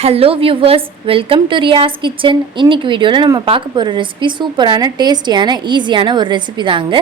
Hello viewers welcome to Riyas kitchen இன்னைக்கு வீடியோவில் நம்ம பார்க்க போகிற ரெசிபி சூப்பரான டேஸ்டியான ஈஸியான ஒரு ரெசிபி தாங்க.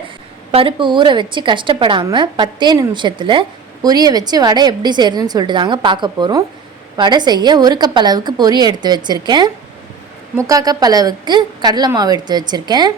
பருப்பு ஊற வச்சு கஷ்டப்படாமல் பத்தே நிமிஷத்தில் பொரிய வச்சு வடை எப்படி செய்கிறதுன்னு சொல்லிட்டு தாங்க பார்க்க போகிறோம் வடை செய்ய ஒரு கப் அளவுக்கு பொரிய எடுத்து வச்சுருக்கேன். முக்கால் கப் அளவுக்கு கடலை மாவு எடுத்து வச்சுருக்கேன்.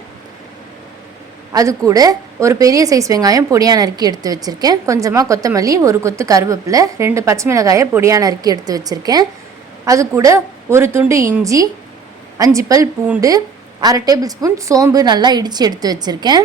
அது கூட ஒரு பெரிய சைஸ் வெங்காயம் பொடியாக நறுக்கி எடுத்து வச்சுருக்கேன். கொஞ்சமாக கொத்தமல்லி ஒரு கொத்து கருவேப்பிலை ரெண்டு பச்சை மிளகாயை பொடியாக நறுக்கி எடுத்து வச்சுருக்கேன். அது கூட ஒரு துண்டு இஞ்சி அஞ்சு பல் பூண்டு அரை டேபிள் ஸ்பூன் சோம்பு நல்லா இடித்து எடுத்து வச்சுருக்கேன்.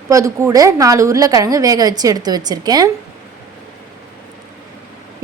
இப்போ அது கூட நாலு உருளைக்கிழங்கு வேக வச்சு எடுத்து வச்சுருக்கேன்.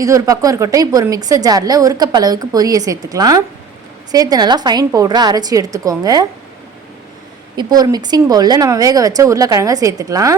இது ஒரு பக்கம் இருக்கட்டும். இப்போ ஒரு மிக்சர் ஜாரில் ஒரு கப் அளவுக்கு பொரியை சேர்த்துக்கலாம். சேர்த்து நல்லா ஃபைன் பவுடராக அரைச்சி எடுத்துக்கோங்க. இப்போ ஒரு மிக்சிங் பவுலில் நம்ம வேக வச்ச உருளைக்கிழங்கை சேர்த்துக்கலாம்.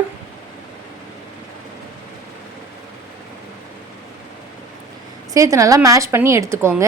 சேர்த்து நல்லா மேஷ் பண்ணி எடுத்துக்கோங்க.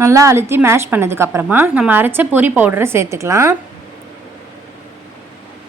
நல்லா அழுத்தி மேஷ் பண்ணதுக்கப்புறமா நம்ம அரைச்ச பொரி பவுடரை சேர்த்துக்கலாம்.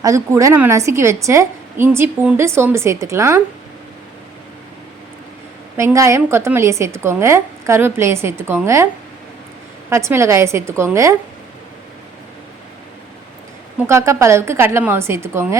அது கூட நம்ம நசுக்கி வச்ச இஞ்சி பூண்டு சோம்பு சேர்த்துக்கலாம். வெங்காயம் கொத்தமல்லியை சேர்த்துக்கோங்க. கருவேப்பிலையை சேர்த்துக்கோங்க. பச்சை மிளகாயை சேர்த்துக்கோங்க. முக்கால் கப் அளவுக்கு கடலை மாவு சேர்த்துக்கோங்க.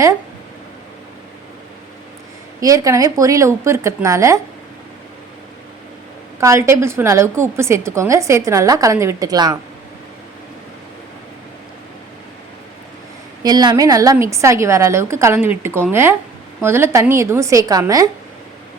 ஏற்கனவே பொரியில் உப்பு இருக்கிறதுனால கால் டேபிள் ஸ்பூன் அளவுக்கு உப்பு சேர்த்துக்கோங்க. சேர்த்து நல்லா கலந்து விட்டுக்கலாம். எல்லாமே நல்லா மிக்ஸ் ஆகி வர அளவுக்கு கலந்து விட்டுக்கோங்க. முதல்ல தண்ணி எதுவும் சேர்க்காமல்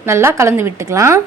நல்லா கலந்து விட்டுக்கலாம்.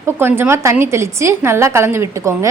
இப்போ கொஞ்சமாக தண்ணி தெளித்து நல்லா கலந்து விட்டுக்கோங்க.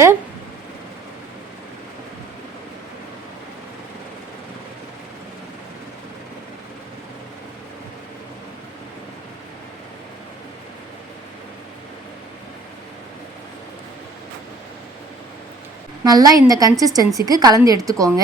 நல்லா இந்த கன்சிஸ்டன்சிக்கு கலந்து எடுத்துக்கோங்க.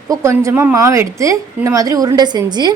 இப்போ கொஞ்சமாக மாவு எடுத்து இந்த மாதிரி உருண்டை செஞ்சு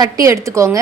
தட்டி எடுத்துக்கோங்க.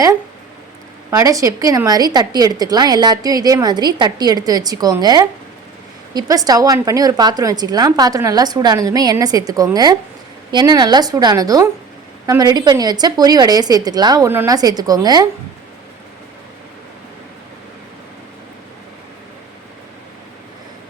வடை ஷேப்க்கு இந்த மாதிரி தட்டி எடுத்துக்கலாம். எல்லாத்தையும் இதே மாதிரி தட்டி எடுத்து வச்சுக்கோங்க. இப்போ ஸ்டவ் ஆன் பண்ணி ஒரு பாத்திரம் வச்சுக்கலாம். பாத்திரம் நல்லா சூடானதுமே எண்ணெய் சேர்த்துக்கோங்க. எண்ணெய் நல்லா சூடானதும் நம்ம ரெடி பண்ணி வச்ச பொரி வடையை சேர்த்துக்கலாம். ஒன்று ஒன்றா சேர்த்துக்கோங்க.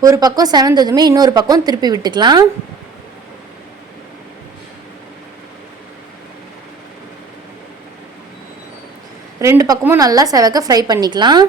ஒரு பக்கம் செவந்ததுமே இன்னொரு பக்கம் திருப்பி விட்டுக்கலாம். ரெண்டு பக்கமும் நல்லா செவக்க ஃப்ரை பண்ணிக்கலாம்.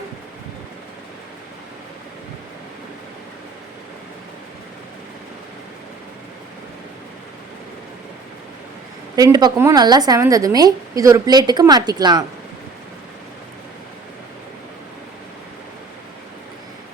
ரெண்டு பக்கமும் நல்லா செவந்ததுமே இது ஒரு பிளேட்டுக்கு மாற்றிக்கலாம்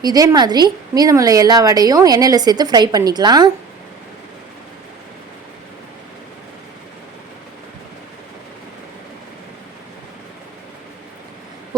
இதே மாதிரி மீதமுள்ள எல்லா வடையும் எண்ணெயில் சேர்த்து ஃப்ரை பண்ணிக்கலாம்.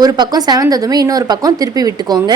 ஒரு பக்கம் செவந்ததுமே இன்னொரு பக்கம் திருப்பி விட்டுக்கோங்க.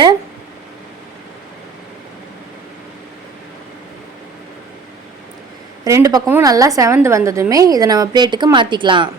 ரெண்டு பக்கமும் நல்லா செவந்து வந்ததுமே இதை நம்ம பிளேட்டுக்கு மாற்றிக்கலாம்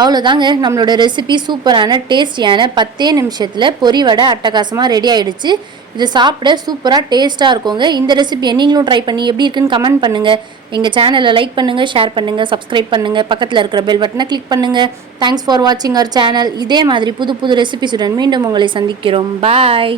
அவ்வளோதாங்க நம்மளோட ரெசிபி சூப்பரான டேஸ்டியான பத்தே நிமிஷத்தில் பொரி வடை அட்டகாசமாக ரெடி ஆகிடுச்சு இது சாப்பிட சூப்பராக டேஸ்ட்டாக இருக்குங்க. இந்த ரெசிபியை நீங்களும் ட்ரை பண்ணி எப்படி இருக்குன்னு கமெண்ட் பண்ணுங்கள் எங்கள் சேனலை லைக் பண்ணுங்கள் ஷேர் பண்ணுங்கள் சப்ஸ்கிரைப் பண்ணுங்கள் பக்கத்தில் இருக்கிற பெல் பட்டனை கிளிக் பண்ணுங்கள் தேங்க்ஸ் ஃபார் வாட்சிங் அவர் சேனல் இதே மாதிரி புது புது ரெசிபிஸுடன் மீண்டும் உங்களை சந்திக்கிறோம். பாய்